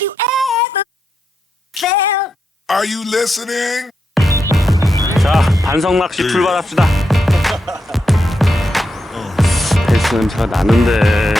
you ever felt. Are you listening? 자, 반성 낚시 출발합시다. 헬스 냄새가 나는데.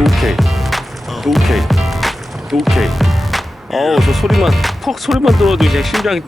오케이. 오케이. 오케이. 어우, 저 소리만, 턱 소리만 들어도 이제 심장이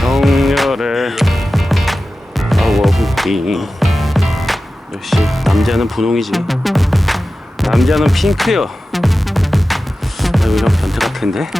정열의 파워후킹. 역시 남자는 분홍이지. 남자는 핑크요. 아이고, 이런 변태 같은데?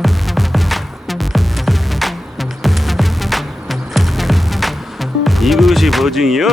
이것이 버징이요?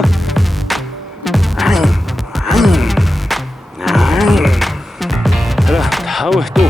자, 다음에 또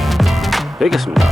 뵙겠습니다.